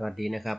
สวัสดีนะครับ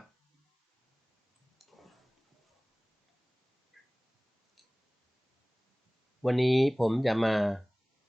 วันนี้ผมจะมา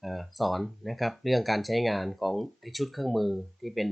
อสอนนะครับเรื่องการใช้งานของชุดเครื่องมือที่เป็น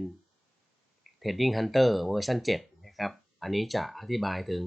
Trading Hunter เวอร์ชัน7นะครับอันนี้จะอธิบายถึง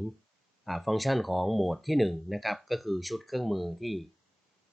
ฟังก์ชันของโหมดที่1นะครับก็คือชุดเครื่องมือที่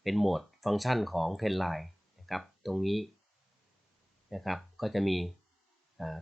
เป็นโหมดฟังก์ชันของ Trendline นะครับตรงนี้นะครับก็จะมี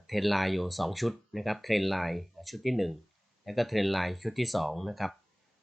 เทรนไลน์อยู่ 2 ชุดนะครับเทรนไลน์ชุดที่ 1 แล้วก็เทรนไลน์ชุดที่ 2 นะครับ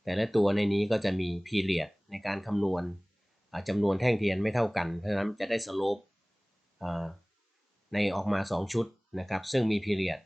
แต่ละตัวในนี้ก็จะมีพีเรียดในการคำนวณอ่าจำนวนแท่งเทียนไม่เท่ากัน เพราะฉะนั้นจะได้สโลปในออกมา 2 ชุดนะครับ ซึ่งมีพีเรียด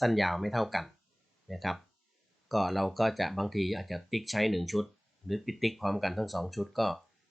สั้นยาวไม่เท่ากันนะครับ ก็เราก็จะบางทีอาจจะติ๊กใช้ 1 ชุด หรือปิดติ๊กพร้อมกันทั้ง 2 ชุดก็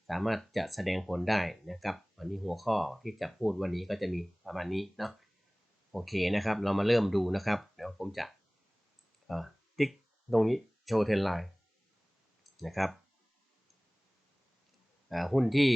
สามารถจะแสดงผลได้นะครับ วันนี้หัวข้อที่จะพูดวันนี้ก็จะมีประมาณนี้เนาะ โอเคนะครับ เรามาเริ่มดูนะครับ เดี๋ยวผมจะติ๊กตรงนี้โชว์เทนไลน์นะครับหุ้นที่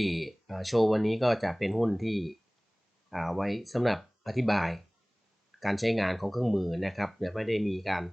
โชว์วันนี้ก็จะเป็นหุ้นที่ไว้สำหรับอธิบายการใช้งานของเครื่องมือนะครับไม่ได้มีการ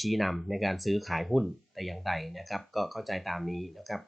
ชี้นำในการซื้อขายหุ้นแต่อย่างใดนะครับ ก็เข้าใจตามนี้นะครับ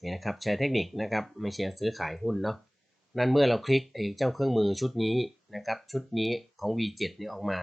นี่นะครับใช้เทคนิคนะครับไม่ใช่ซื้อขายหุ้นเนาะนั้นเมื่อเราคลิกไอ้เจ้าเครื่องมือชุดนี้นะครับชุดนี้ของ V7 นี่ออกมา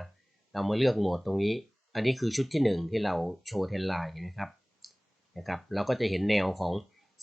เรามาเลือกโหมดตรงนี้ อันนี้คือชุดที่ 1 ที่เราโชว์เทนไลน์เห็นไหมครับนะครับเราก็จะเห็นแนวของ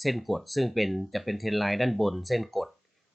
เส้นกด ซึ่งเป็นจะเป็นเทนไลน์ด้านบน เส้นกด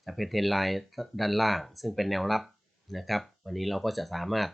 จะเป็นเทนไลน์ด้านล่าง ซึ่งเป็นแนวรับนะครับ วันนี้เราก็จะสามารถ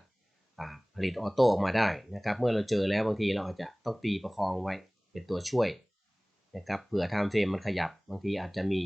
ผลิตออโต้ออกมาได้นะครับ เมื่อเราเจอแล้วบางทีเราอาจจะต้องตีประคองไว้เป็นตัวช่วย นะครับเผื่อไทม์เฟรมมันขยับบางทีอาจจะมี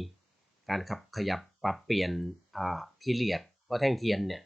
การขับขยับปรับเปลี่ยนอ่าพีเรียดเพราะแท่งเทียนเนี่ย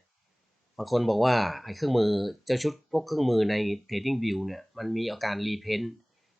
บางคนบอกว่าไอ้เครื่องมือเจ้าชุดพวกเครื่องมือใน Trading View เนี่ยมันมีอาการรีเพน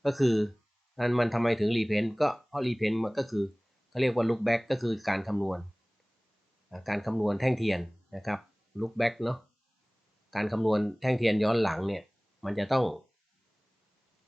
ก็คือมันมันทำไมถึงรีเพนก็เพราะรีเพนมันก็คือเขาเรียกว่า look back ก็คือการคำนวณ การคำนวณแท่งเทียนนะครับ look back เนาะการคำนวณแท่งเทียนย้อนหลังเนี่ยมันจะต้อง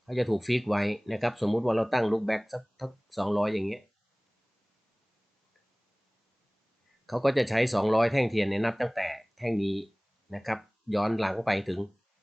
เขาจะถูกฟิกไว้นะครับ สมมุติว่าเราตั้งลูกแบ็กสักทักสองร้อยอย่างเงี้ยเขาก็จะใช้ 200 แท่งเทียนในนับตั้งแต่แท่งนี้นะครับ ย้อนหลังไปถึง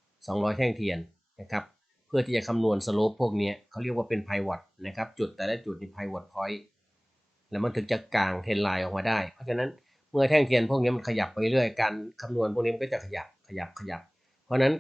200 แท่งเทียนนะครับเพื่อที่จะคำนวณสโลปพวกนี้เขาเรียกว่าเป็นไพวอตนะครับจุดแต่ละจุดในไพวอตพอยต์แล้วมันถึงจะกลางเทนไลน์ออกมาได้ เพราะฉะนั้นเมื่อแท่งเทียนพวกนี้มันขยับไปเรื่อยการคำนวณพวกนี้มันก็จะขยับขยับขยับ เพราะฉะนั้น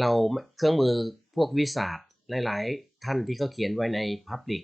เราเครื่องมือพวกวิสา หลาย ๆ ท่านที่เขาเขียนไว้ใน Public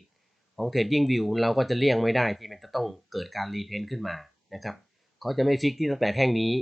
ของ Trading View เราก็จะเลี่ยงไม่ได้ที่มันจะต้องเกิดการรีเพนขึ้นมานะครับเขาจะไม่ฟิกที่ตั้งแต่แท่งนี้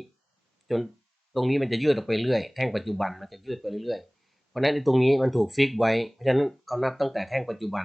จนตรงนี้มันจะยืดออกไปเรื่อยแท่งปัจจุบันมันจะยืดไปเรื่อยเพราะฉะนั้นตรงนี้มันถูกฟิกไว้เพราะฉะนั้นเขานับตั้งแต่แท่งปัจจุบัน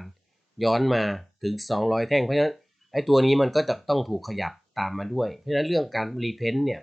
ย้อนมาถึง 200 แท่งเพราะฉะนั้นไอ้ตัวนี้มันก็จะต้องถูกขยับตามมาด้วย เพราะฉะนั้นเรื่องการรีเพนตเนี่ย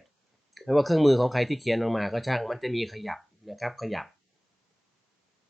ไม่ว่าเครื่องมือของใครที่เขียนออกมาก็ช่างมันจะมีขยับนะครับขยับ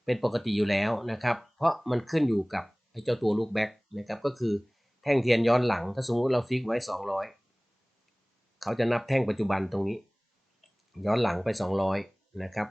เป็นปกติอยู่แล้วนะครับ เพราะมันขึ้นอยู่กับไอ้เจ้าตัวลูกแบ็กนะครับก็คือแท่งเทียนย้อนหลัง ถ้าสมมติเราฟิกไว้ 200 เขาจะนับแท่งปัจจุบันตรงนี้ ย้อนหลังไป 200 นะครับ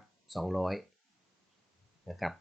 200 นะครับ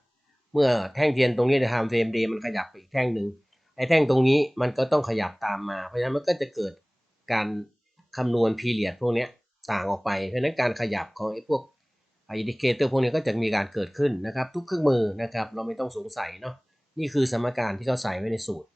เมื่อแท่งเทียนตรงนี้ในไทม์เฟรมเดย์มันขยับไปอีกแท่งหนึ่งไอ้แท่งตรงนี้มันก็ต้องขยับตามมา เพราะฉะนั้นมันก็จะเกิดการคำนวณพีเรียดพวกนี้ต่างออกไป เพราะฉะนั้นการขยับของไอ้พวก อินดิเคเตอร์พวกนี้ก็จะมีการเกิดขึ้นนะครับ ทุกเครื่องมือนะครับ เราไม่ต้องสงสัยเนาะนี่คือสมการที่เขาใส่ไว้ในสูตร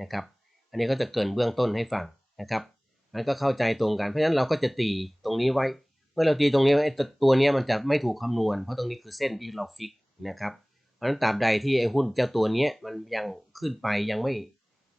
นะครับ อันนี้ก็จะเกินเบื้องต้นให้ฟังนะครับมันก็เข้าใจตรงกันเพราะฉะนั้นเราก็จะตีตรงนี้ไว้ เมื่อเราตีตรงนี้ไอ้ตัวนี้มันจะไม่ถูกคำนวณ เพราะตรงนี้คือเส้นที่เราฟิกนะครับเพราะฉะนั้นตราบใดที่ไอ้หุ้นเจ้าตัวนี้มันยังขึ้นไปยังไม่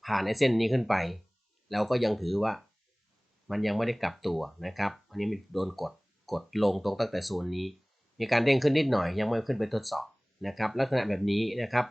ผ่านไอ้เส้นนี้ขึ้นไป เราก็ยังถือว่ามันยังไม่ได้กลับตัวนะครับ อันนี้มันโดนกดกดลงตรงตั้งแต่โซนนี้ มีการเด้งขึ้นนิดหน่อยยังไม่ขึ้นไปทดสอบนะครับ ลักษณะแบบนี้นะครับ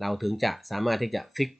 เราถึงจะสามารถที่จะฟิก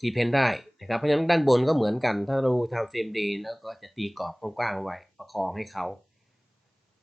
ทีเพนได้นะครับ เพราะฉะนั้นด้านบนก็เหมือนกัน ถ้าเราทำเฟรมดีแล้วก็จะตีกรอบกว้างๆไว้ประคองให้เขา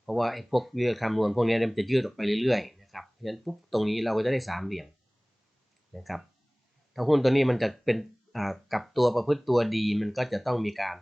เพราะว่าไอ้พวกเรื่องคำนวณพวกนี้มันจะยืดออกไปเรื่อยๆนะครับ เพราะฉะนั้นปุ๊บตรงนี้เราก็จะได้สามเหลี่ยมนะครับ ถ้าหุ้นตัวนี้มันจะเป็นกับตัวประพฤติตัวดีมันก็จะต้องมีการ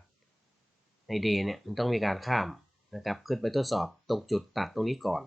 ในเดเนี่ยมันต้องมีการข้าม นะครับขึ้นไปทดสอบตรงจุดตัดตรงนี้ก่อน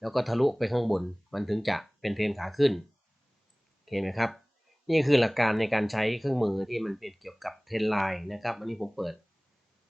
แล้วก็ทะลุไปข้างบนมันถึงจะเป็นเทรนขาขึ้นโอเคไหมครับนี่คือหลักการในการใช้เครื่องมือที่มันเป็นเกี่ยวกับเทรนไลน์นะครับอันนี้ผมเปิด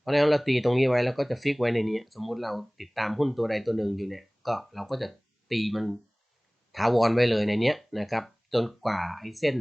เพราะฉะนั้นเราตีตรงนี้ไว้แล้วก็จะฟิกไว้ในนี้ สมมุติเราติดตามหุ้นตัวใดตัวหนึ่งอยู่เนี่ยก็เราก็จะตีมันถาวรไว้เลยในนี้นะครับ จนกว่าไอ้เส้น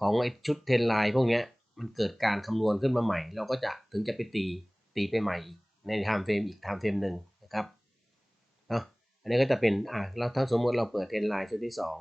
ของไอ้ชุดเทรนไลน์พวกนี้มันเกิดการคำนวณขึ้นมาใหม่ เราก็จะถึงจะไปตีตีไปใหม่อีก ในไทม์เฟรมอีกไทม์เฟรมหนึ่งนะครับเนาะอันนี้ก็จะเป็นอะเราถ้าสมมติเราเปิดเทรนไลน์ชุดที่สอง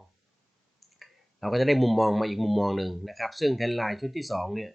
เราก็จะได้มุมมองมาอีกมุมมองหนึ่งนะครับ ซึ่งเทรนไลน์ชุดที่2เนี่ย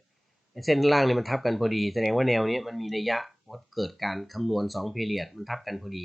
เส้นล่างเนี่ยมันทับกันพอดี แสดงว่าแนวนี้มันมีนัยยะว่าเกิดการคำนวณ2 period มันทับกันพอดี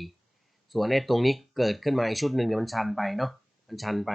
ส่วนในตรงนี้เกิดขึ้นมาอีกชุดหนึ่งเนี่ยมันชันไปเนาะมันชันไป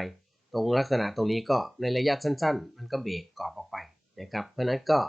ตรงลักษณะตรงนี้ก็ในระยะสั้น ๆ มันก็เบรกกรอบออกไปนะครับเพราะฉะนั้นก็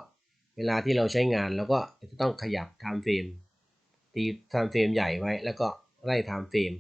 เวลาที่เราใช้งานเราก็จะต้องขยับ time frame ตี time frame ใหญ่ไว้ แล้วก็ไล่ time frame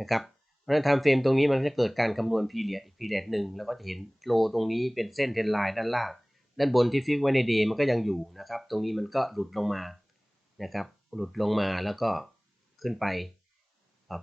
นะครับเพราะฉะนั้น time frame ตรงนี้มันจะเกิดการคำนวณ period อีก period หนึ่งแล้วก็จะเห็นโลตรงนี้เป็นเส้นเทนไลน์ด้านล่าง ด้านบนที่ฟิกไว้ใน day มันก็ยังอยู่นะครับ ตรงนี้มันก็หลุดลงมานะครับหลุดลงมาแล้วก็ขึ้นไป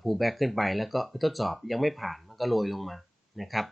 พูแบ็กขึ้นไปแล้วก็ไปทดสอบยังไม่ผ่านมันก็โรยลงมานะครับ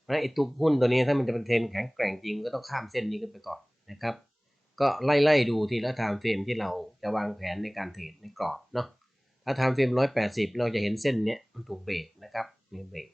เพราะฉะนั้นไอ้ตัวหุ้นตัวนี้ถ้ามันจะเป็นเทรนแข็งแกร่งจริงก็ต้องข้ามเส้นนี้ขึ้นไปก่อนนะครับ ก็ไล่ๆดูทีละไทม์เฟรมที่เราจะวางแผนในการเทรดในกรอบเนาะถ้าไทม์เฟรม180เราจะเห็นเส้นเนี้ยมันถูกเบรกนะครับนี่เบรก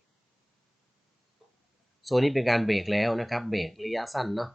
โซนนี้เป็นการเบรกแล้วนะครับ เบรกระยะสั้นเนาะ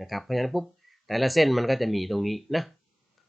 นะครับเพราะฉะนั้นปุ๊บแต่ละเส้นมันก็จะมีตรงนี้นะ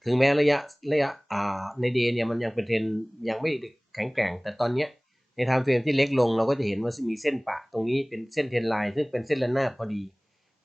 ถึงแม้ระยะระยะอ่าในเดย์เนี่ยมันยังเป็นเทรนยังไม่แข็งแกร่ง แต่ตอนเนี้ยในไทม์เฟรมที่เล็กลงเราก็จะเห็นว่ามีเส้นปะตรงนี้เป็นเส้นเทรนไลน์ซึ่งเป็นเส้นระนาบพอดี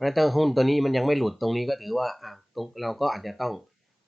ราะฉะนั้นถ้าหุ้นตัวนี้มันยังไม่หลุดตรงนี้ก็ถือว่าอ่าตรงเราก็อาจจะต้อง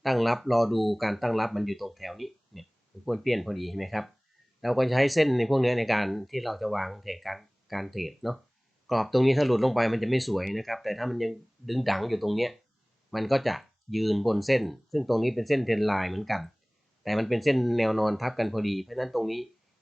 ตั้งรับรอดูการตั้งรับมันอยู่ตรงแถวนี้เนี่ยป้วนเปี้ยนพอดีใช่ไหมครับเราก็ใช้เส้นในพวกนี้ในการที่เราจะวางเทรดการการเทรดเนาะกรอบตรงนี้ถ้าหลุดลงไปมันจะไม่สวยนะครับ แต่ถ้ามันยังดึงดังอยู่ตรงเนี้ยมันก็จะยืนบนเส้น ซึ่งตรงนี้เป็นเส้นเทรนไลน์เหมือนกัน แต่มันเป็นเส้นแนวนอนทับกันพอดีเพราะฉะนั้นตรงนี้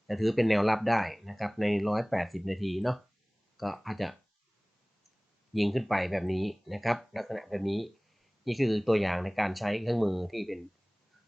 จะถือเป็นแนวรับได้นะครับใน 180 นาทีเนาะก็อาจจะ ยิงขึ้นไปแบบนี้นะครับ ลักษณะแบบนี้นี่คือตัวอย่างในการใช้เครื่องมือที่เป็น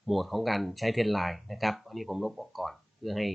หมวดของการใช้เทรนไลน์นะครับ อันนี้ผมลบออกก่อนเพื่อให้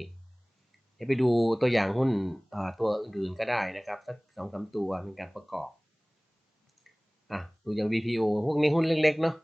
ไปดูตัวอย่างหุ้นตัวอื่นๆก็ได้นะครับสักสองสาตัวเป็นการประกอบอะดูอย่าง VPO พวกนี้หุ้นเล็กๆเนาะ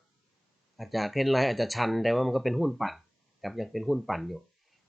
อาจจะเทรนไลน์อาจจะชันแต่ว่ามันก็เป็นหุ้นปั่นครับยังเป็นหุ้นปั่นอยู่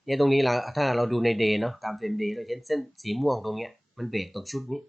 เนี่ยตรงนี้เราถ้าเราดูในเดย์เนาะตามเฟรมเดย์เราเห็นเส้นสีม่วงตรงเนี้ยมันเบรกตรงชุดนี้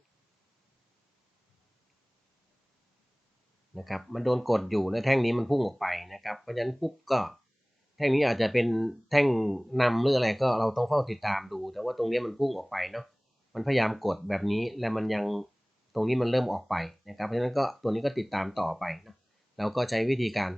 นะครับ มันโดนกดอยู่แล้วแท่งนี้มันพุ่งออกไปนะครับ เพราะฉะนั้นปุ๊บก็แท่งนี้อาจจะเป็นแท่งนำหรืออะไรก็เราต้องเฝ้าติดตามดู แต่ว่าตรงนี้มันพุ่งออกไปเนาะ มันพยายามกดแบบนี้และมันยังตรงนี้มันเริ่มออกไปนะครับ เพราะฉะนั้นก็ตัวนี้ก็ติดตามต่อไปนะเราก็ใช้วิธีการ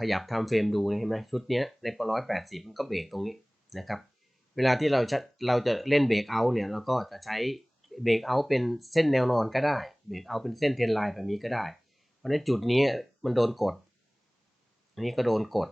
ขยับทำเฟรมดูเห็นไหมชุดนี้ในปร้อยแปดสิบมันก็เบรกตรงนี้นะครับ เวลาที่เราเราจะเล่นเบรกเอาเนี่ยเราก็จะใช้เบรกเอาเป็นเส้นแนวนอนก็ได้เบรกเอาเป็นเส้นเทรนไลน์แบบนี้ก็ได้ เพราะนั้นจุดนี้มันโดนกด อันนี้ก็โดนกด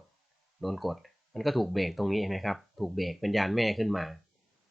โดนกด มันก็ถูกเบรกตรงนี้เห็นไหมครับ ถูกเบรกเป็นยานแม่ขึ้นมา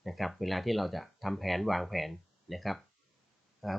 นะครับ เวลาที่เราจะทำแผนวางแผนนะครับ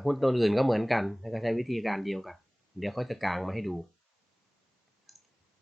หุ้นตัวอื่นก็เหมือนกันแล้วก็ใช้วิธีการเดียวกัน เดี๋ยวเขาจะกางมาให้ดู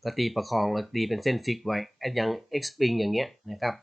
ก็ตีประคองตีเป็นเส้นฟิกไว้อย่าง X Spring อย่างเงี้ยนะครับ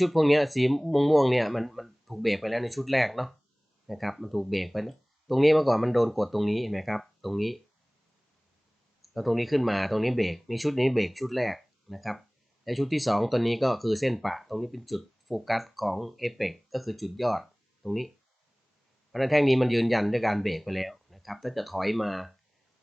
ชุดพวกนี้สีม่วงๆเนี่ยมันมันถูกเบรกไปแล้วในชุดแรกเนาะนะครับ มันถูกเบรกไปนะตรงนี้เมื่อก่อนมันโดนกดตรงนี้เห็นไหมครับ ตรงนี้ แล้วตรงนี้ขึ้นมาตรงนี้เบรกนี่ชุดนี้เบรกชุดแรกนะครับและชุดที่ 2 ตัวนี้ก็คือเส้นปะตรงนี้เป็นจุดโฟกัสของเอเปกก็คือจุดยอดตรงนี้เพราะนั้นแท่งนี้มันยืนยันด้วยการเบรกไปแล้วนะครับถ้าจะถอยมา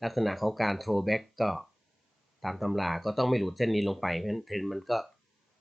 ลักษณะของการโทรแบ็กก็ตามตำราก็ต้องไม่หลุดเส้นนี้ลงไปเพราะฉะนั้นเทรนมันก็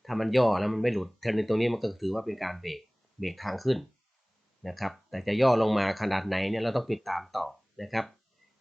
ถ้ามันย่อแล้วมันไม่หลุดเทรนในตรงนี้มันก็ถือว่าเป็นการเบรกเบรกทางขึ้นนะครับแต่จะย่อลงมาขนาดไหนเนี่ยเราต้องติดตามต่อนะครับ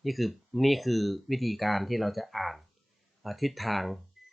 นี่คือนี่คือวิธีการที่เราจะอ่านทิศทาง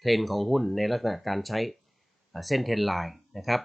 เทรนของหุ้นในลักษณะการใช้เส้นเทรนไลน์นะครับ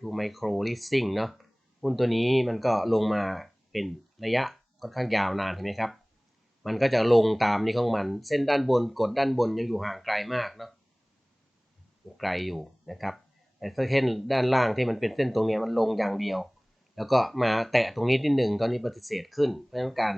ดูไมโครลิสซิ่งเนาะหุ้นตัวนี้มันก็ลงมาเป็นระยะค่อนข้างยาวนานเห็นไหมครับ มันก็จะลงตามนี้ของมัน เส้นด้านบนกดด้านบนยังอยู่ห่างไกลมากเนาะไกลอยู่นะครับแต่เส้นด้านล่างที่มันเป็นเส้นตรงนี้มันลงอย่างเดียว แล้วก็มาแตะตรงนี้ที่หนึ่งตอนนี้ปฏิเสธขึ้น เพราะฉะนั้นการ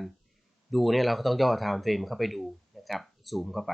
ดูเนี่ยเราก็ต้องย่อไทม์เฟรมเข้าไปดูนะครับซูมเข้าไป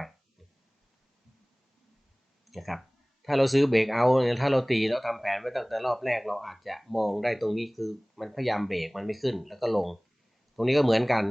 นะครับถ้าเราซื้อเบรกเอาเนี่ยถ้าเราตีแล้วทำแผนไว้ตั้งแต่รอบแรกเราอาจจะมองได้ตรงนี้คือมันพยายามเบรกมันไม่ขึ้นแล้วก็ลง ตรงนี้ก็เหมือนกัน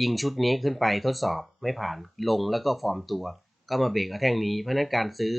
ยิงชุดนี้ขึ้นไปทดสอบไม่ผ่านลงแล้วก็ฟอร์มตัว ก็มาเบรกเอาแท่งนี้ เพราะฉะนั้นการซื้อ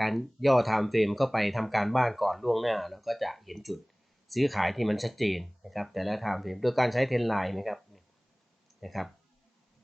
การย่อไทม์เฟรมเข้าไปทำการบ้านก่อนล่วงหน้า แล้วก็จะเห็นจุด ซื้อขายที่มันชัดเจนนะครับ แต่ละไทม์เฟรมโดยการใช้เทรนไลน์นะครับนะครับ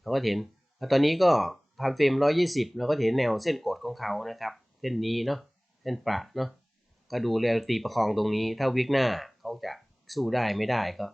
เราก็เห็นแล้วตอนนี้ก็ไทม์เฟรม120 เราก็เห็นแนวเส้นกดของเขานะครับ เส้นนี้เนาะเส้นประเนาะก็ดูแลตีประคองตรงนี้ ถ้าวิกหน้าเขาจะสู้ได้ไม่ได้ก็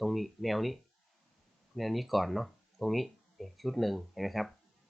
ตรงนี้แนวนี้ แนวนี้ก่อนเนาะตรงนี้ชุดหนึ่งเห็นไหมครับ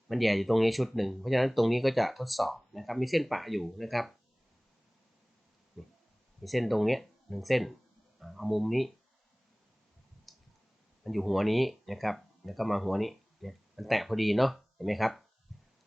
มันแย่อยู่ตรงนี้ชุดหนึ่งเพราะฉะนั้นตรงนี้ก็จะทดสอบนะครับ มีเส้นปะอยู่นะครับ มีเส้นตรงเนี้ย หนึ่งเส้นเอามุมนี้ มันอยู่หัวนี้นะครับ แล้วก็มาหัวนี้เนี่ยมันแตะพอดีเนาะเห็นไหมครับ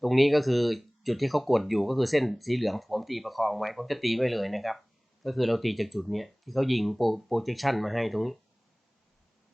ตรงนี้ก็คือจุดที่เขากดอยู่ก็คือเส้นสีเหลืองผมตีประคองไว้ผมจะตีไว้เลยนะครับ ก็คือเราตีจากจุดเนี้ยที่เขายิงโปรเจคชันมาให้ตรงนี้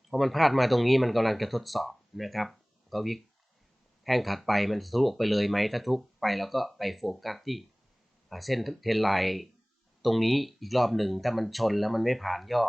พอมันพลาดมาตรงนี้มันกำลังจะทดสอบนะครับก็วิกแท่งถัดไปมันทะลุออกไปเลยไหมถ้าทุกไปแล้วก็ไปโฟกัสที่เส้นเทนไลน์ รงนี้อีกรอบหนึ่งถ้ามันชนแล้วมันไม่ผ่านย่อ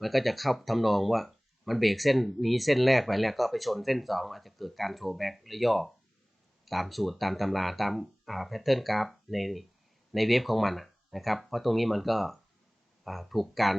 มันก็จะเข้าทำนองว่ามันเบรกเส้นนี้เส้นแรกไปแล้วก็ไปชนเส้น 2 อาจจะเกิดการโชว์แบ็กและย่อ ตามสูตรตามตำราตามแพทเทิร์นกราฟในในเวฟของมันนะครับ เพราะตรงนี้มันก็ถูกการ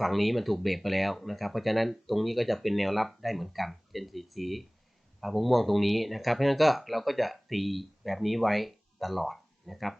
ฝั่งนี้มันถูกเบรกไปแล้วนะครับ เพราะฉะนั้นตรงนี้ก็จะเป็นแนวรับได้เหมือนกันเป็นสีสีม่วงม่วงตรงนี้นะครับ เพราะฉะนั้นก็เราก็จะตีแบบนี้ไว้ตลอดนะครับ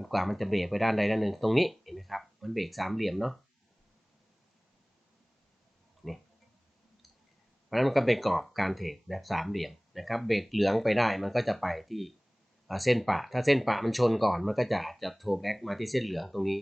จนกว่ามันจะเบรกไปด้านใดด้านหนึ่งตรงนี้เห็นไหมครับ มันเบรกสามเหลี่ยมเนาะนี่เพราะฉะนั้นมันก็เป็นกรอบการเทรดแบบสามเหลี่ยมนะครับเบรกเหลืองไปได้มันก็จะไปที่เส้นปะ ถ้าเส้นปะมันชนก่อนมันก็จะจะโทรแบ็กมาที่เส้นเหลืองตรงนี้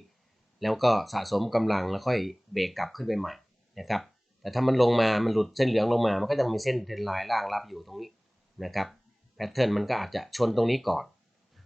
แล้วก็สะสมกำลังแล้วค่อยเบรกกลับขึ้นไปใหม่นะครับแต่ถ้ามันลงมา มันหลุดเส้นเหลืองลงมา มันก็ยังมีเส้นเทรนไลน์ล่างรับอยู่ตรงนี้นะครับ แพทเทิร์นมันก็อาจจะชนตรงนี้ก่อน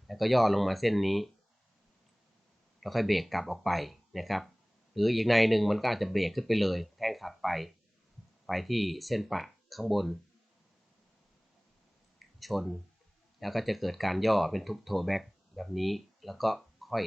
แล้วก็ย่อลงมาเส้นนี้ แล้วค่อยเบรกกลับออกไปนะครับ หรืออีกในหนึ่งมันก็อาจจะเบรกขึ้นไปเลย แท่งถัดไป ไปที่เส้นปะข้างบน ชน แล้วก็จะเกิดการย่อเป็นทุกโทแบ็กแบบนี้ แล้วก็ค่อย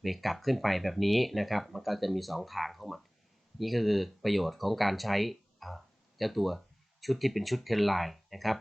เบรกกลับขึ้นไปแบบนี้นะครับ มันก็จะมี 2 ทางเข้ามา นี่ก็คือประโยชน์ของการใช้เจ้าตัวชุดที่เป็นชุดเทนไลน์นะครับ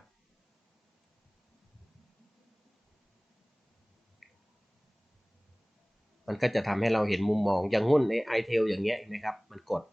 มันก็จะทำให้เราเห็นมุมมองอย่างหุ้นในไอเทลอย่างเงี้ยนะครับ มันกด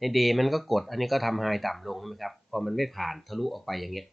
ในเดย์มันก็กด อันนี้ก็ทำไฮต่ำลงใช่ไหมครับ พอมันไม่ผ่านทะลุออกไปอย่างเงี้ย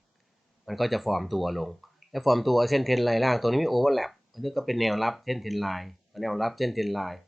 มันก็จะฟอร์มตัวลง แล้วฟอร์มตัวเส้นเทนไลน์ล่างตัวนี้ไม่โอเวอร์แลปอันนี้ก็เป็นแนวรับเส้นเทนไลน์แนวรับเส้นเทนไลน์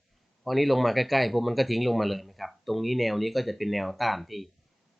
พอนี้ลงมาใกล้ๆพวกมันก็ทิ้งลงมาเลยนะครับ ตรงนี้แนวนี้ก็จะเป็นแนวต้านที่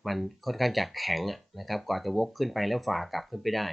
มันค่อนข้างจะแข็งนะครับ กว่าจะวกขึ้นไปแล้วฝ่ากลับขึ้นไปได้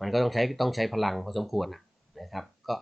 มันก็ต้องใช้ต้องใช้พลังพอสมควรนะครับ ก็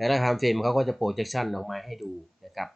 แต่ละไทม์เฟรมเขาก็จะโปรเจคชันออกมาให้ดูนะครับ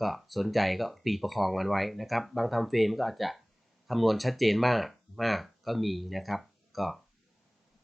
ก็สนใจก็ตีประคองกันไว้นะครับ บางไทม์เฟรมก็อาจจะคำนวณชัดเจนมากมากก็มีนะครับ ก็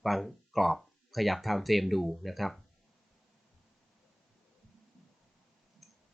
วางกรอบขยับไทม์เฟรมดูนะครับ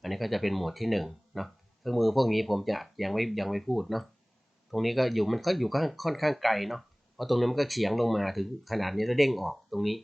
อันนี้ก็จะเป็นโหมดที่1เนาะเครื่องมือพวกนี้ผมจะยังไม่ยังไม่พูดเนาะตรงนี้ก็อยู่มันก็อยู่ค่อนข้างไกลเนาะเพราะตรงนี้มันก็เฉียงลงมาถึงขนาดนี้แล้วเด้งออกตรงนี้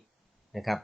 นะครับ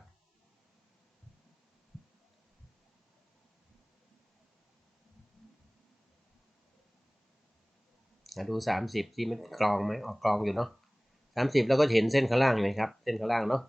ดู30ที่มันกรองไหมออกกรองอยู่เนาะ30แล้วก็เห็นเส้นข้างล่างไหมครับ เส้นข้างล่างเนาะ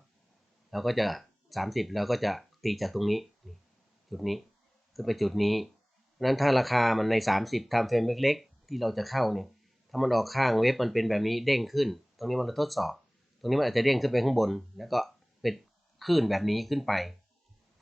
เราก็จะ30เราก็จะตีจากตรงนี้ จุดนี้ขึ้นไปจุดนี้นั้นถ้าราคามันใน 30ทำเฟรมเล็กๆ ที่เราจะเข้าเนี่ย ถ้ามันออกข้างเว็บมันเป็นแบบนี้เด้งขึ้น ตรงนี้มันจะทดสอบ ตรงนี้มันอาจจะเด้งขึ้นไปข้างบน แล้วก็เป็นคลื่นแบบนี้ขึ้นไป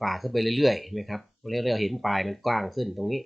ฝ่าขึ้นไปเรื่อยๆเห็นไหมครับเรื่อยๆเห็นปลายมันกว้างขึ้นตรงนี้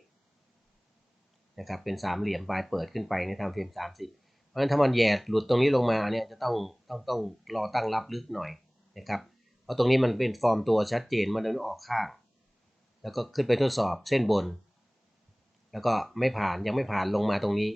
นะครับเป็นสามเหลี่ยมปลายเปิดขึ้นไปในทำเฟรม30เพราะฉะนั้นถ้ามันแย่หลุดตรงนี้ลงมาเนี่ยจะต้องต้องต้องรอตั้งรับลึกหน่อยนะครับเพราะตรงนี้มันเป็นฟอร์มตัวชัดเจนมันเดินออกข้าง แล้วก็ขึ้นไปทดสอบเส้นบน แล้วก็ไม่ผ่านยังไม่ผ่านลงมาตรงนี้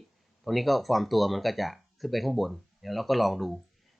ตรงนี้ก็ฟอร์มตัวมันก็จะขึ้นไปข้างบนเดี๋ยวเราก็ลองดู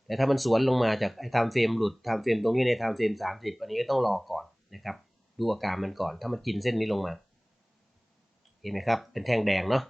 แต่ถ้ามันสวนลงมาจากไอ้ทำเฟรมหลุดทำเฟรมตรงนี้ในทำเฟรม30อันนี้ก็ต้องรอก่อนนะครับดูอาการมันก่อน ถ้ามันกินเส้นนี้ลงมา เห็นไหมครับ เป็นแท่งแดงเนาะ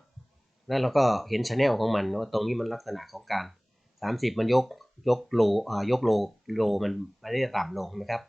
นั่นเราก็เห็นชแนลของมันว่าตรงนี้มันลักษณะของการ 30 มันยกยกโลอ่ายกโลโลมันไม่ได้ต่ำลงนะครับ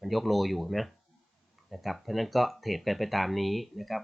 มันยกโลอยู่นะนะครับเพราะฉะนั้นก็เทรดกันไปตามนี้นะครับ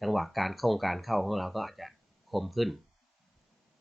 จังหวะการเข้าการเข้าของเราก็อาจจะคมขึ้น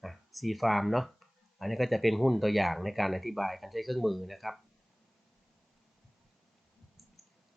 อะซีฟาร์มเนาะอันนี้ก็จะเป็นหุ้นตัวอย่างในการอธิบายการใช้เครื่องมือนะครับ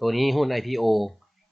ตัวนี้หุ้น IPO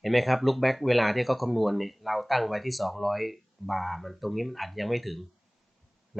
เห็นไหมครับ look back เวลาที่เขาคำนวณเนี่ยเราตั้งไว้ที่ 200 บาทมันตรงนี้มันอาจยังไม่ถึง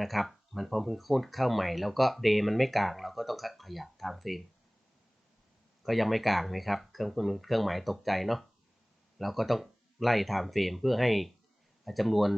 นะครับ มันพอเพิ่งคูดเข้าใหม่ แล้วก็เดย์มันไม่กลาง เราก็ต้องขยับทางเฟรมก็ยังไม่กลางนะครับ เครื่องเครื่องหมายตกใจเนาะเราก็ต้องไล่ไทม์เฟรมเพื่อให้จำนวน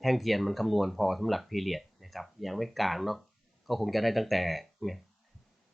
แท่งเทียนมันคำนวณพอสำหรับพีเรียดนะครับยังไม่กลางเนาะก็คงจะได้ตั้งแต่เนี่ย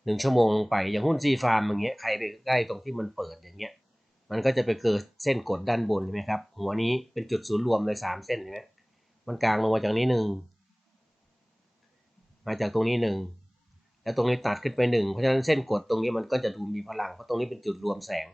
หนึ่งชั่วโมงลงไปอย่างหุ้นซีฟาร์มอย่างเงี้ยใครไปใกล้ตรงที่มันเปิดอย่างเงี้ย มันก็จะไปเกิดเส้นกดด้านบนใช่ไหมครับ หัวนี้เป็นจุดศูนย์รวมเลยสามเส้นเห็นไหมมันกลางลงมาจากนี้หนึ่งมาจากตรงนี้หนึ่งแล้วตรงนี้ตัดขึ้นไปหนึ่งเพราะฉะนั้นเส้นกดตรงนี้มันก็จะดูมีพลังเพราะตรงนี้เป็นจุดรวมแสง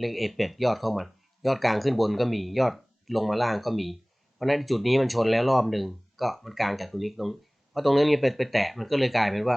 เรียกเอเปดยอดเข้ามัน ยอดกลางขึ้นบนก็มียอดลงมาล่างก็มี เพราะฉะนั้นจุดนี้มันชนแล้วรอบหนึ่งก็มันกลางจากตรงนี้ตรงเพราะตรงนี้นี่เป็นไปแตะมันก็เลยกลายเป็นว่า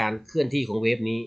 การเคลื่อนที่ของเวฟนี้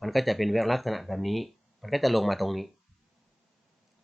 มันก็จะเป็นเวฟลักษณะแบบนี้ มันก็จะลงมาตรงนี้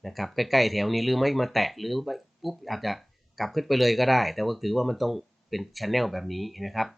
นะครับใกล้ๆแถวนี้หรือไม่มาแตะหรือปุ๊บอาจจะกลับขึ้นไปเลยก็ได้ แต่ว่าถือว่ามันต้องเป็นชันแนลแบบนี้นไหมครับ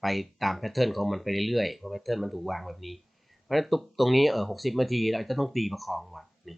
ไปตามแพทเทิร์นของมันไปเรื่อยๆเพราะแพทเทิร์นมันถูกวางแบบนี้ เพราะฉะนั้นตุ๊บตรงนี้เออหกสิบนาทีเราจะต้องตีประคองไว้นี่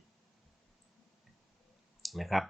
นะครับ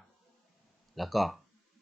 แล้วก็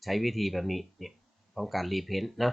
ใช้วิธีแบบนี้เนี่ยป้องกันรีเพนต์นะ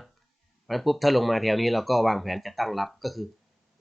เพราะฉะนั้นปุ๊บถ้าลงมาแถวนี้เราก็วางแผนจะตั้งรับก็คือ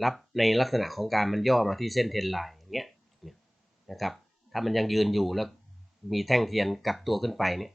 รับในลักษณะของการมันย่อมาที่เส้นเทรนไลน์อย่างเงี้ยนะครับ ถ้ามันยังยืนอยู่แล้วมีแท่งเทียนกลับตัวขึ้นไปเนี่ย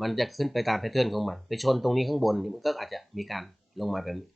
มันจะขึ้นไปตามแพทเทิร์นของมัน ไปชนตรงนี้ข้างบนมันก็อาจจะมีการลงมาแบบนี้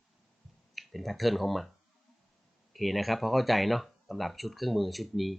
เป็นแพทเทิร์นของมันโอเคนะครับพอเข้าใจเนาะสำหรับชุดเครื่องมือชุดนี้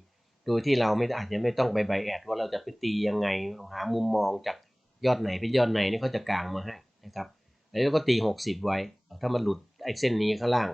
โดยที่เราไม่อาจจะไม่ต้องไปไบแอดว่าเราจะไปตียังไงหามุมมองจากยอดไหนเป็นยอดไหนนี่เขาจะกลางมาให้นะครับแล้วก็ตี 60 ไว้ ถ้ามันหลุดไอ้เส้นนี้ข้างล่าง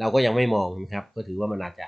เราก็ยังไม่มองนะครับ ก็ถือว่ามันอาจจะ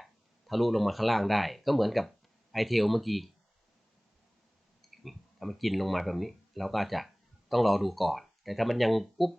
ทะลุลงมาข้างล่างได้ ก็เหมือนกับไอเทลเมื่อกี้ถ้ามันกินลงมาแบบนี้ เราก็อาจจะต้องรอดูก่อน แต่ถ้ามันยังปุ๊บ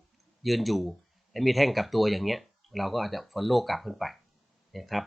ยืนอยู่และมีแท่งกลับตัวอย่างเงี้ย เราก็อาจจะฟอลโล่กลับขึ้นไปนะครับ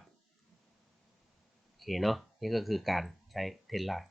โอเคเนาะนี่ก็คือการใช้เทนไลน์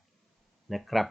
นะครับ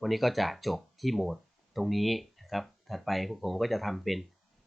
วันนี้ก็จะจบที่โหมดตรงนี้นะครับ ถัดไปพวกผมก็จะทำเป็น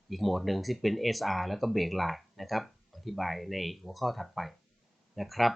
อีกโหมดหนึ่งที่เป็น SR แล้วก็เบรกไลน์นะครับ ธิบายในหัวข้อถัดไปนะครับ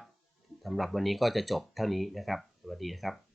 สำหรับวันนี้ก็จะจบเท่านี้นะครับ สวัสดีนะครับ